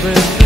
friend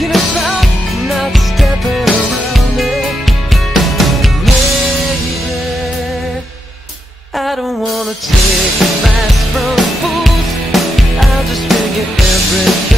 talking about, not stepping around it. I don't wanna take advice from fools. I just figure everything.